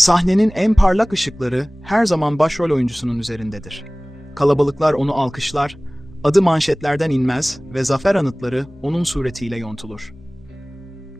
Sahnenin en parlak ışıkları her zaman başrol oyuncusunun üzerindedir. Kalabalıklar onu alkışlar, adı manşetlerden inmez ve zafer anıtları onun suretiyle yontulur.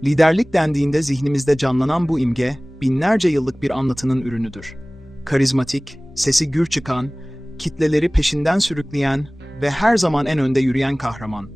Liderlik dendiğinde zihnimizde canlanan bu imge, binlerce yıllık bir anlatının ürünüdür. Karizmatik, sesi gür çıkan, kitleleri peşinden sürükleyen ve her zaman en önde yürüyen kahraman.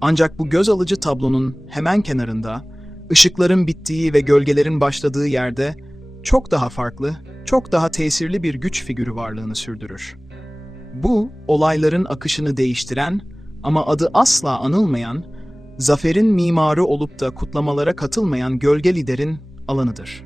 Ancak bu göz alıcı tablonun hemen kenarında, ışıkların bittiği ve gölgelerin başladığı yerde çok daha farklı, çok daha tesirli bir güç figürü varlığını sürdürür. Bu, olayların akışını değiştiren ama adı asla anılmayan, zaferin mimarı olup da kutlamalara katılmayan gölge liderin alanıdır.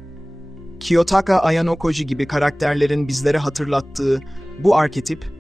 Kiyotaka Ayanokoji gibi karakterlerin bizlere hatırlattığı bu arketip,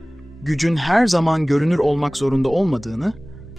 gücün her zaman görünür olmak zorunda olmadığını,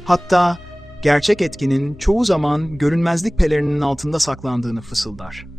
hatta gerçek etkinin çoğu zaman görünmezlik pelerininin altında saklandığını fısıldar.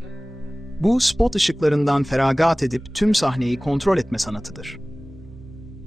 Bu spot ışıklarından feragat edip tüm sahneyi kontrol etme sanatıdır.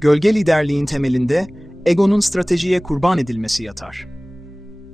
Gölge liderliğin temelinde egonun stratejiye kurban edilmesi yatar.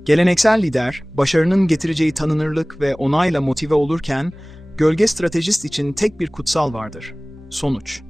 Geleneksel lider, başarının getireceği tanınırlık ve onayla motive olurken, gölge stratejist için tek bir kutsal vardır. Sonuç.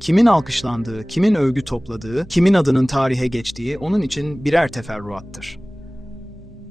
Kimin alkışlandığı, kimin övgü topladığı, kimin adının tarihe geçtiği onun için birer teferruattır.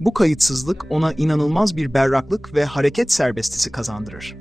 Bu kayıtsızlık ona inanılmaz bir berraklık ve hareket serbestisi kazandırır.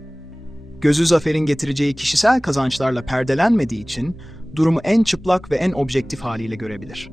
Gözü zaferin getireceği kişisel kazançlarla perdelenmediği için durumu en çıplak ve en objektif haliyle görebilir.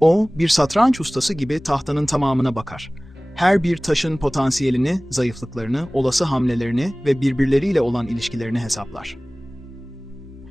O, bir satranç ustası gibi tahtanın tamamına bakar. Her bir taşın potansiyelini, zayıflıklarını, olası hamlelerini ve birbirleriyle olan ilişkilerini hesaplar.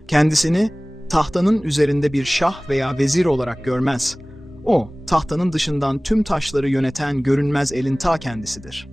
Kendisini tahtanın üzerinde bir şah veya vezir olarak görmez. O, tahtanın dışından tüm taşları yöneten görünmez elin ta kendisidir.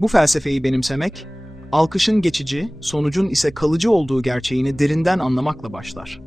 Bu felsefeyi benimsemek, alkışın geçici, sonucun ise kalıcı olduğu gerçeğini derinden anlamakla başlar.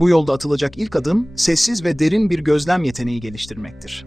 Bu yolda atılacak ilk adım, sessiz ve derin bir gözlem yeteneği geliştirmektir.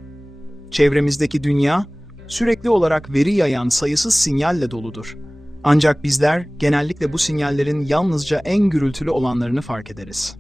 Çevremizdeki dünya, sürekli olarak veri yayan sayısız sinyalle doludur. Ancak bizler genellikle bu sinyallerin yalnızca en gürültülü olanlarını fark ederiz.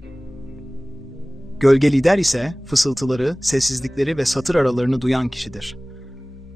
Gölge lider ise fısıltıları, sessizlikleri ve satır aralarını duyan kişidir.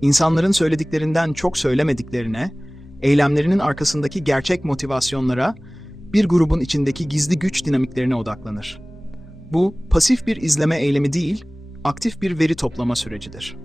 İnsanların söylediklerinden çok söylemediklerine, eylemlerinin arkasındaki gerçek motivasyonlara, bir grubun içindeki gizli güç dinamiklerine odaklanır. Bu, pasif bir izleme eylemi değil, aktif bir veri toplama sürecidir.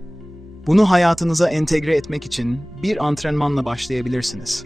Bunu hayatınıza entegre etmek için bir antrenmanla başlayabilirsiniz.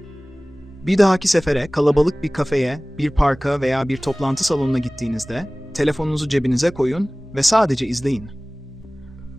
Bir dahaki sefere kalabalık bir kafeye, bir parka veya bir toplantı salonuna gittiğinizde telefonunuzu cebinize koyun ve sadece izleyin.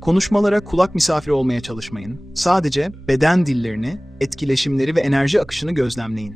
Konuşmalara kulak misafiri olmaya çalışmayın. Sadece beden dillerini, etkileşimleri ve enerji akışını gözlemleyin.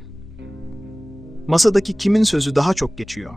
Masadaki kimin sözü daha çok geçiyor?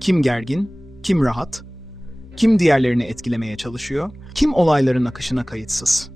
Kim gergin? Kim rahat? Kim diğerlerini etkilemeye çalışıyor? Kim olayların akışına kayıtsız?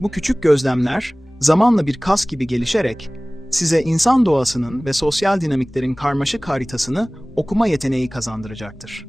Bu küçük gözlemler zamanla bir kas gibi gelişerek size insan doğasının ve sosyal dinamiklerin karmaşık haritasını okuma yeteneği kazandıracaktır.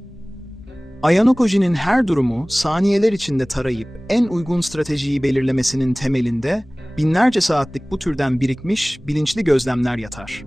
Ayanokoji'nin her durumu saniyeler içinde tarayıp en uygun stratejiyi belirlemesinin temelinde binlerce saatlik bu türden birikmiş bilinçli gözlemler yatar.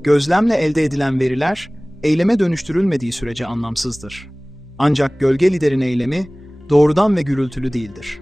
Gözlemle elde edilen veriler eyleme dönüştürülmediği sürece anlamsızdır. Ancak gölge liderin eylemi doğrudan ve gürültülü değildir.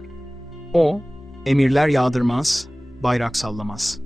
O, emirler yağdırmaz, bayrak sallamaz.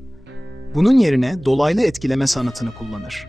Bunun yerine dolaylı etkileme sanatını kullanır.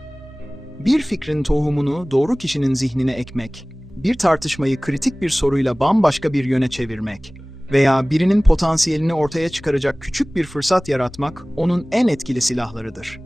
Bir fikrin tohumunu doğru kişinin zihnine ekmek, bir tartışmayı kritik bir soruyla bambaşka bir yöne çevirmek veya birinin potansiyelini ortaya çıkaracak küçük bir fırsat yaratmak onun en etkili silahlarıdır.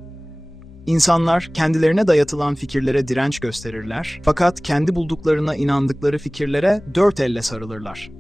İnsanlar kendilerine dayatılan fikirlere direnç gösterirler fakat kendi bulduklarına inandıkları fikirlere dört elle sarılırlar.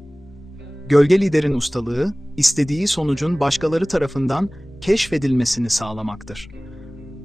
Gölge liderin ustalığı, istediği sonucun başkaları tarafından keşfedilmesini sağlamaktır.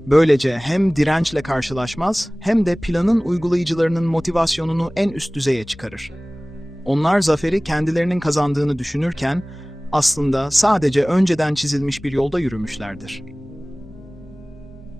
Böylece hem dirençle karşılaşmaz hem de planın uygulayıcılarının motivasyonunu en üst düzeye çıkarır. Onlar zaferi kendilerinin kazandığını düşünürken aslında sadece önceden çizilmiş bir yolda yürümüşlerdir.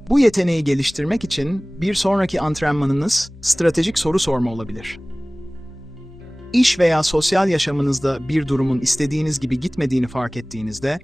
Bu yeteneği geliştirmek için bir sonraki antrenmanınız stratejik soru sorma olabilir. İş veya sosyal yaşamınızda bir durumun istediğiniz gibi gitmediğini fark ettiğinizde,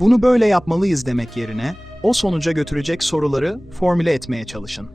bunu böyle yapmalıyız demek yerine o sonuca götürecek soruları formüle etmeye çalışın.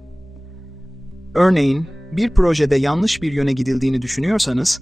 Örneğin, bir projede yanlış bir yöne gidildiğini düşünüyorsanız,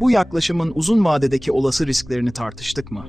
bu yaklaşımın uzun vadedeki olası risklerini tartıştık mı?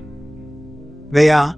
Veya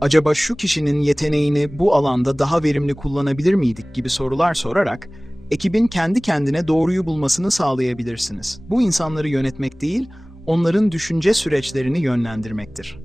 acaba şu kişinin yeteneğini bu alanda daha verimli kullanabilir miydik gibi sorular sorarak ekibin kendi kendine doğruyu bulmasını sağlayabilirsiniz. Bu insanları yönetmek değil, onların düşünce süreçlerini yönlendirmektir.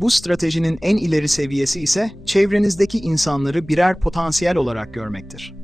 Bu stratejinin en ileri seviyesi ise çevrenizdeki insanları birer potansiyel olarak görmektir.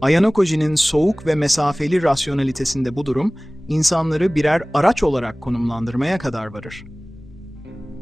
Ayanokoji'nin soğuk ve mesafeli rasyonalitesinde bu durum, insanları birer araç olarak konumlandırmaya kadar varır.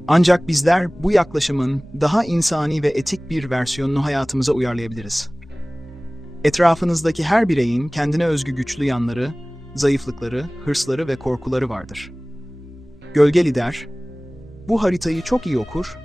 Ancak bizler bu yaklaşımın daha insani ve etik bir versiyonunu hayatımıza uyarlayabiliriz. Etrafınızdaki her bireyin kendine özgü güçlü yanları, zayıflıkları, hırsları ve korkuları vardır. Gölge lider, bu haritayı çok iyi okur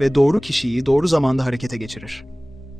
ve doğru kişiyi doğru zamanda harekete geçirir.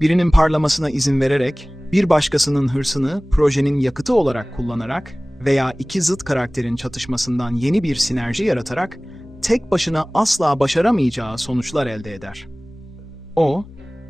Birinin parlamasına izin vererek, bir başkasının hırsını projenin yakıtı olarak kullanarak veya iki zıt karakterin çatışmasından yeni bir sinerji yaratarak tek başına asla başaramayacağı sonuçlar elde eder. O,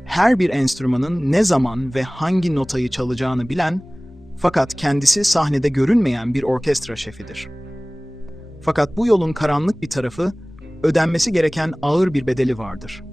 her bir enstrümanın ne zaman ve hangi notayı çalacağını bilen, fakat kendisi sahnede görünmeyen bir orkestra şefidir. Fakat bu yolun karanlık bir tarafı, ödenmesi gereken ağır bir bedeli vardır.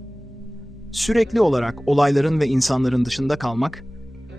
Sürekli olarak olayların ve insanların dışında kalmak,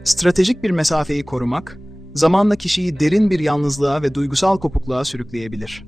stratejik bir mesafeyi korumak, zamanla kişiyi derin bir yalnızlığa ve duygusal kopukluğa sürükleyebilir.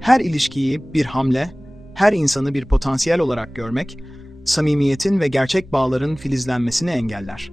Her ilişkiyi bir hamle, her insanı bir potansiyel olarak görmek, samimiyetin ve gerçek bağların filizlenmesini engeller.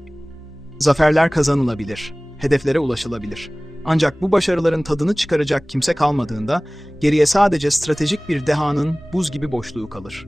Zaferler kazanılabilir, hedeflere ulaşılabilir. Ancak bu başarıların tadını çıkaracak kimse kalmadığında geriye sadece stratejik bir dehanın buz gibi boşluğu kalır.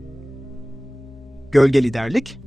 Gölge liderlik,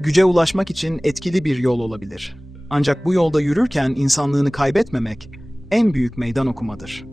güce ulaşmak için etkili bir yol olabilir. Ancak bu yolda yürürken insanlığını kaybetmemek en büyük meydan okumadır.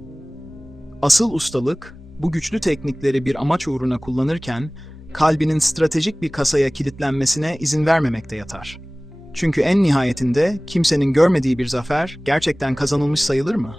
Asıl ustalık, bu güçlü teknikleri bir amaç uğruna kullanırken kalbinin stratejik bir kasaya kilitlenmesine izin vermemekte yatar. Çünkü en nihayetinde kimsenin görmediği bir zafer gerçekten kazanılmış sayılır mı?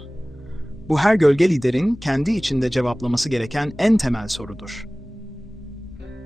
Bu her gölge liderin kendi içinde cevaplaması gereken en temel sorudur.